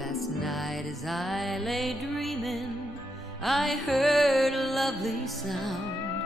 Last night as I lay dreaming, I heard a lovely sound.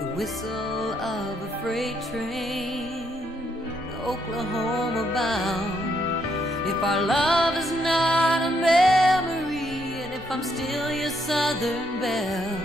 The whistle of a freight train, Oklahoma bound. If our love is not a memory, and if I'm still your southern belle,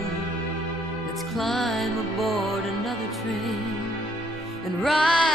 let's climb aboard another train and ride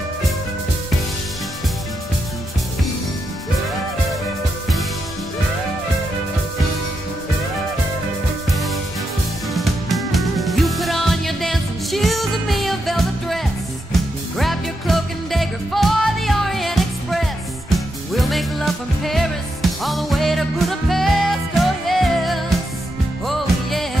dagger for the Orient Express. We'll make love from Paris all the way to Budapest. Oh yes, oh yes.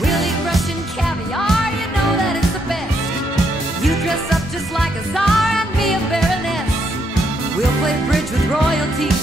We'll eat Russian caviar, you know that it's the best. You dress up just like a czar and me a baroness. We'll play bridge with royalty, a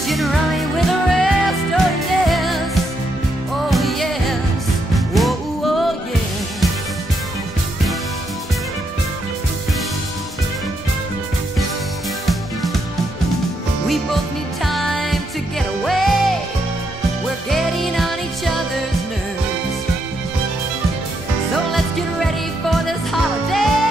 we both